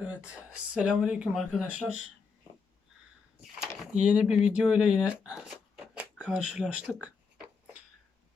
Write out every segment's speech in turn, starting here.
Evet, selamünaleyküm arkadaşlar. Yeni bir video ile yine karşılaştık.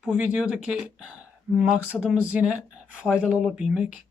Bu videodaki maksadımız yine faydalı olabilmek.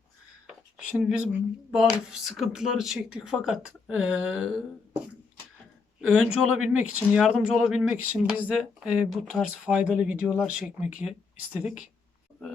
Şimdi biz bazı sıkıntıları çektik fakat eee öncü olabilmek için, yardımcı olabilmek için biz de eee, bu tarz faydalı videolar çekmek istedik. Eee,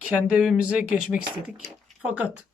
kendi evimize geçmek istedik. Fakat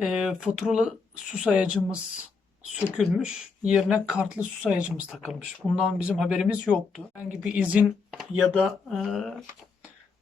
e, faturalı su sayacımız sökülmüş. Yerine kartlı su sayacımız takılmış. Bundan bizim haberimiz yoktu. Herhangi bir izin ya da e,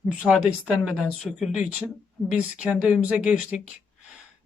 müsaade istenmeden söküldüğü için biz kendi evimize geçtik.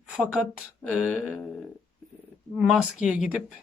Fakat e, maskeye gidip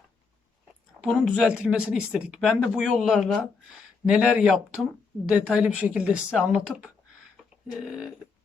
bunun düzeltilmesini istedik. Ben de bu yollarla neler yaptım detaylı bir şekilde size anlatıp e,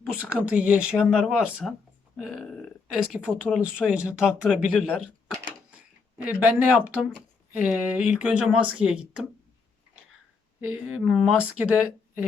bu sıkıntıyı yaşayanlar varsa e, eski faturalı soyacını taktırabilirler. E, ben ne yaptım? E, ilk önce maskeye gittim. E, maskede e,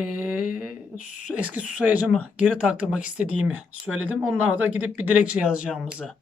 eski su sayacımı geri taktırmak istediğimi söyledim. Onlara da gidip bir dilekçe yazacağımızı,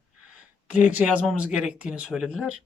dilekçe yazmamız gerektiğini söylediler.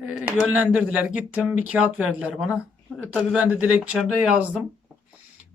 E, yönlendirdiler. Gittim bir kağıt verdiler bana. Tabii ben de dilekçemde yazdım.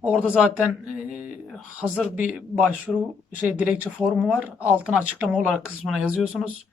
Orada zaten e, hazır bir başvuru şey dilekçe formu var. Altına açıklama olarak kısmına yazıyorsunuz.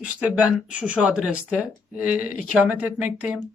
İşte ben şu şu adreste e, ikamet etmekteyim.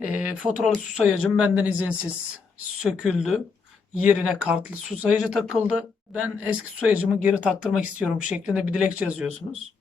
E, faturalı su sayacım benden izinsiz söküldü. Yerine kartlı su sayıcı takıldı. Ben eski su sayacımı geri taktırmak istiyorum şeklinde bir dilekçe yazıyorsunuz.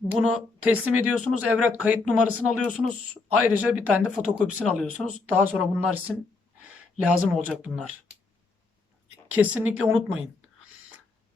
Bunu teslim ediyorsunuz. Evrak kayıt numarasını alıyorsunuz. Ayrıca bir tane de fotokopisini alıyorsunuz. Daha sonra bunlar sizin lazım olacak bunlar. Kesinlikle unutmayın.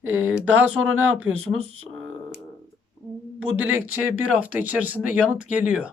Ee, daha sonra ne yapıyorsunuz? Ee, bu dilekçeye bir hafta içerisinde yanıt geliyor.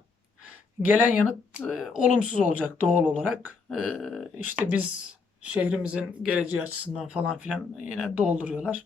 Gelen yanıt e, olumsuz olacak doğal olarak. Ee, işte biz şehrimizin geleceği açısından falan filan yine dolduruyorlar.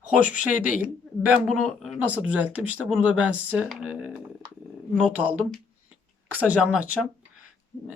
Hoş bir şey değil. Ben bunu nasıl düzelttim? İşte bunu da ben size e, not aldım. Kısaca anlatacağım.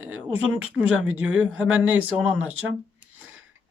Ee, uzun tutmayacağım videoyu. Hemen neyse onu anlatacağım.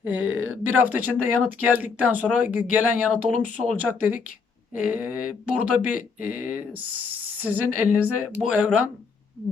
Ee, bir hafta içinde yanıt geldikten sonra ge- gelen yanıt olumsuz olacak dedik. Ee, burada bir e, sizin elinizde bu evran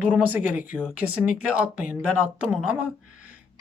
durması gerekiyor. Kesinlikle atmayın. Ben attım onu ama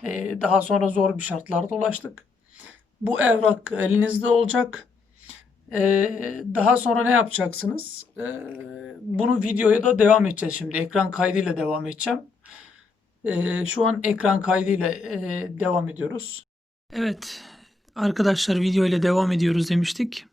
e, daha sonra zor bir şartlarda ulaştık. Bu evrak elinizde olacak. Daha sonra ne yapacaksınız? Bunu videoya da devam edeceğiz şimdi. Ekran kaydıyla devam edeceğim. Ee, şu an ekran kaydıyla e, devam ediyoruz. Evet arkadaşlar video ile devam ediyoruz demiştik.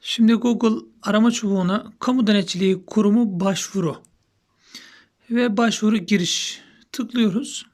Şimdi Google arama çubuğuna Kamu Denetçiliği Kurumu başvuru ve başvuru giriş tıklıyoruz.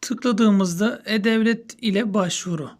Tıkladığımızda E-Devlet ile başvuru.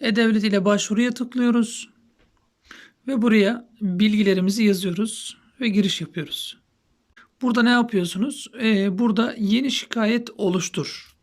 E-Devlet ile başvuruya tıklıyoruz ve buraya bilgilerimizi yazıyoruz ve giriş yapıyoruz. Burada ne yapıyorsunuz? Ee, burada yeni şikayet oluştur.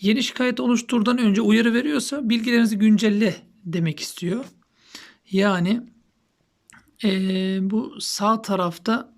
Yeni şikayet oluşturdan önce uyarı veriyorsa bilgilerinizi güncelle demek istiyor. Yani ee, bu sağ tarafta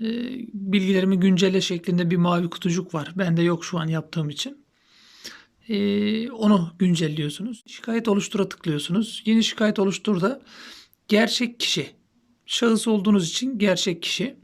ee, bilgilerimi güncelle şeklinde bir mavi kutucuk var. Bende yok şu an yaptığım için. Ee, onu güncelliyorsunuz. Şikayet oluştura tıklıyorsunuz. Yeni şikayet oluşturda gerçek kişi. Şahıs olduğunuz için gerçek kişi.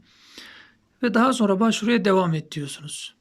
Ve daha sonra başvuruya devam et diyorsunuz.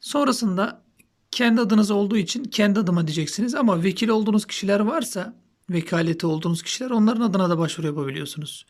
Sonrasında kendi adınız olduğu için kendi adıma diyeceksiniz ama vekil olduğunuz kişiler varsa vekaleti olduğunuz kişiler onların adına da başvuru yapabiliyorsunuz.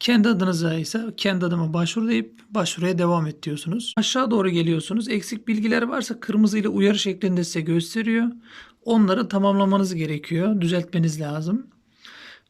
Kendi adınıza ise kendi adıma başvuru deyip başvuruya devam et diyorsunuz. Aşağı doğru geliyorsunuz. Eksik bilgiler varsa kırmızı ile uyarı şeklinde size gösteriyor. Onları tamamlamanız gerekiyor. Düzeltmeniz lazım.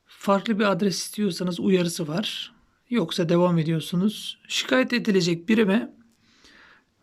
Farklı bir adres istiyorsanız uyarısı var. Yoksa devam ediyorsunuz. Şikayet edilecek birime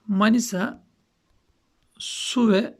Manisa su ve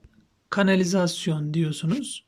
kanalizasyon diyorsunuz.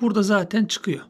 Burada zaten çıkıyor.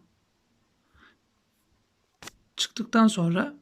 Çıktıktan sonra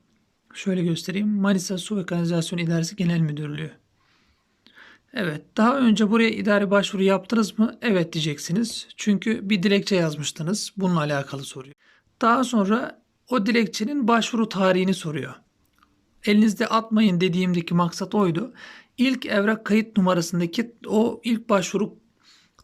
şöyle göstereyim. Manisa Su ve Kanalizasyon İdaresi Genel Müdürlüğü. Evet, daha önce buraya idari başvuru yaptınız mı? Evet diyeceksiniz. Çünkü bir dilekçe yazmıştınız. Bununla alakalı soruyor. Daha sonra o dilekçenin başvuru tarihini soruyor. Elinizde atmayın dediğimdeki maksat oydu. İlk evrak kayıt numarasındaki o ilk başvuru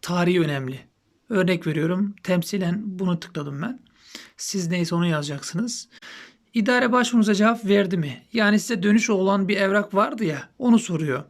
tarihi önemli. Örnek veriyorum. Temsilen bunu tıkladım ben. Siz neyse onu yazacaksınız. İdare başvurunuza cevap verdi mi? Yani size dönüş olan bir evrak vardı ya onu soruyor.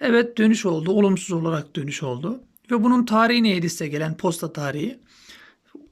Evet dönüş oldu. Olumsuz olarak dönüş oldu. Ve bunun tarihi neydi size gelen posta tarihi?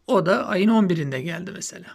O da ayın 11'inde geldi mesela.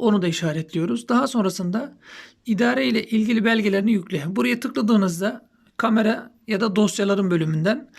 Onu da işaretliyoruz. Daha sonrasında idare ile ilgili belgelerini yükle. Buraya tıkladığınızda kamera ya da dosyaların bölümünden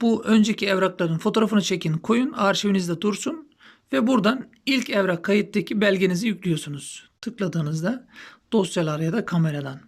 bu önceki evrakların fotoğrafını çekin, koyun, arşivinizde dursun ve buradan ilk evrak kayıttaki belgenizi yüklüyorsunuz. Tıkladığınızda dosyalar ya da kameradan.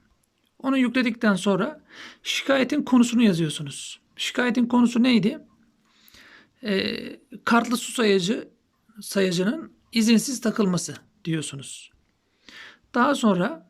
Onu yükledikten sonra şikayetin konusunu yazıyorsunuz. Şikayetin konusu neydi? Ee, kartlı su sayacı sayacının izinsiz takılması diyorsunuz. Daha sonra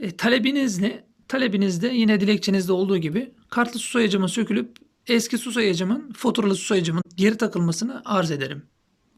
e, talebiniz ne? Talebinizde yine dilekçenizde olduğu gibi kartlı su sayacımın sökülüp eski su sayacımın faturalı su sayacımın geri takılmasını arz ederim.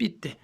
Bitti.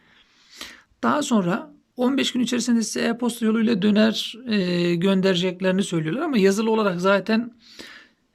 Daha sonra 15 gün içerisinde size e-posta yoluyla döner e, göndereceklerini söylüyorlar ama yazılı olarak zaten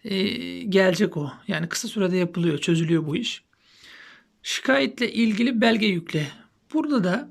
e, gelecek o. Yani kısa sürede yapılıyor, çözülüyor bu iş. Şikayetle ilgili belge yükle. Burada da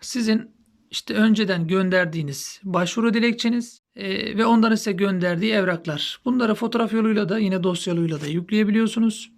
sizin işte önceden gönderdiğiniz başvuru dilekçeniz e, ve onların size gönderdiği evraklar. Bunları fotoğraf yoluyla da yine dosya yoluyla da yükleyebiliyorsunuz.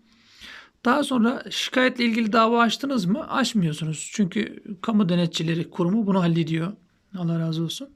Daha sonra şikayetle ilgili dava açtınız mı? Açmıyorsunuz. Çünkü kamu denetçileri kurumu bunu hallediyor. Allah razı olsun.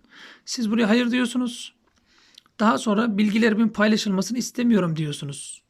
Siz buraya hayır diyorsunuz. Daha sonra bilgilerimin paylaşılmasını istemiyorum diyorsunuz.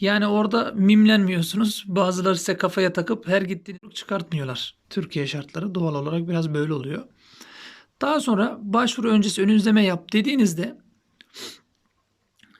Yani orada mimlenmiyorsunuz. Bazıları size kafaya takıp her gittiğini çıkartmıyorlar. Türkiye şartları doğal olarak biraz böyle oluyor. Daha sonra başvuru öncesi ön yap dediğinizde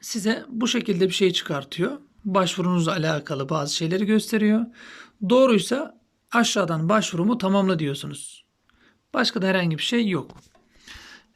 size bu şekilde bir şey çıkartıyor. Başvurunuzla alakalı bazı şeyleri gösteriyor. Doğruysa aşağıdan başvurumu tamamla diyorsunuz. Başka da herhangi bir şey yok.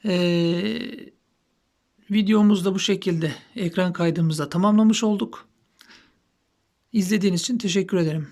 Ee, videomuzda bu şekilde ekran kaydımızda tamamlamış olduk. İzlediğiniz için teşekkür ederim.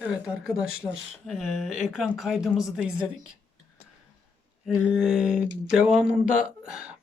Evet arkadaşlar, e, ekran kaydımızı da izledik. E, devamında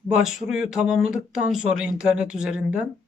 başvuruyu tamamladıktan sonra internet üzerinden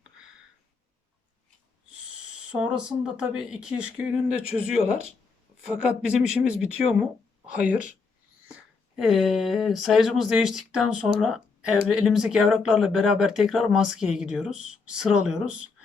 sonrasında tabii iki iş gününde çözüyorlar. Fakat bizim işimiz bitiyor mu? Hayır. E, sayacımız değiştikten sonra ev, elimizdeki evraklarla beraber tekrar maskeye gidiyoruz. Sıralıyoruz.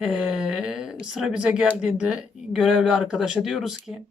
Ee, sıra bize geldiğinde görevli arkadaşa diyoruz ki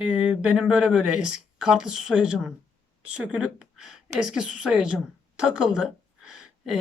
e, benim böyle böyle eski kartlı su sayacım sökülüp eski su sayacım takıldı. Ee,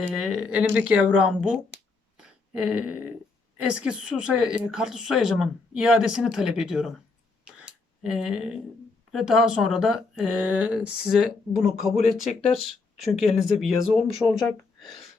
elimdeki evrağım bu. Ee, eski su say e, kartlı su sayacımın iadesini talep ediyorum. Ee, ve daha sonra da e, size bunu kabul edecekler. Çünkü elinizde bir yazı olmuş olacak.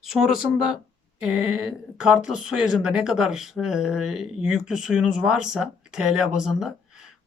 Sonrasında e, kartlı soyacında ne kadar e, yüklü suyunuz varsa TL bazında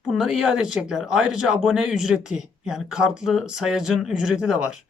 bunları iade edecekler. Ayrıca abone ücreti yani kartlı sayacın ücreti de var.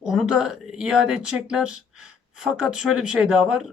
Onu da iade edecekler. Fakat şöyle bir şey daha var.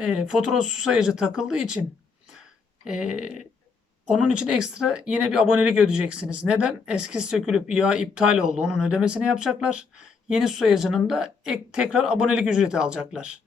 E, fatura su sayacı takıldığı için e, onun için ekstra yine bir abonelik ödeyeceksiniz. Neden? Eski sökülüp ya iptal oldu. Onun ödemesini yapacaklar. Yeni su sayacının da ek, tekrar abonelik ücreti alacaklar.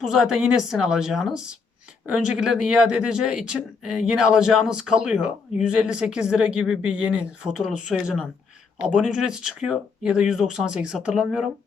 Bu zaten yine sizin alacağınız. Öncekilerini iade edeceği için e, yine alacağınız kalıyor. 158 lira gibi bir yeni faturalı suyacının abone ücreti çıkıyor. Ya da 198 hatırlamıyorum.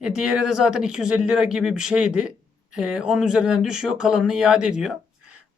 E, diğeri de zaten 250 lira gibi bir şeydi. E, onun üzerinden düşüyor. Kalanını iade ediyor.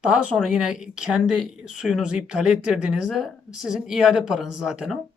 Daha sonra yine kendi suyunuzu iptal ettirdiğinizde sizin iade paranız zaten o.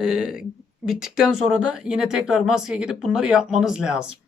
E, bittikten sonra da yine tekrar maskeye gidip bunları yapmanız lazım.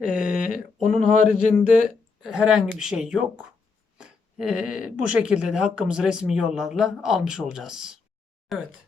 Ee, onun haricinde herhangi bir şey yok. Ee, bu şekilde de hakkımızı resmi yollarla almış olacağız. Evet.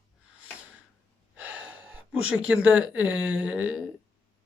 Bu şekilde e,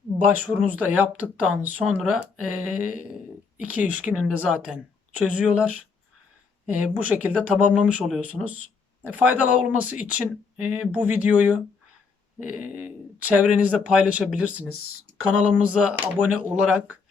başvurunuzu da yaptıktan sonra e, iki iş gününde zaten çözüyorlar. E, bu şekilde tamamlamış oluyorsunuz. E, faydalı olması için e, bu videoyu çevrenizde paylaşabilirsiniz. Kanalımıza abone olarak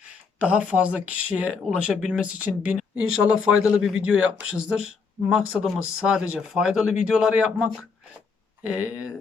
daha fazla kişiye ulaşabilmesi için bin inşallah faydalı bir video yapmışızdır. Maksadımız sadece faydalı videolar yapmak. Ee,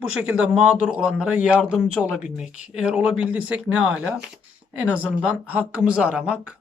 bu şekilde mağdur olanlara yardımcı olabilmek. Eğer olabildiysek ne hala. En azından hakkımızı aramak.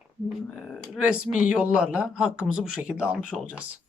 Resmi yollarla hakkımızı bu şekilde almış olacağız.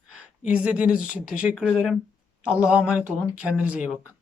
İzlediğiniz için teşekkür ederim. Allah'a emanet olun. Kendinize iyi bakın.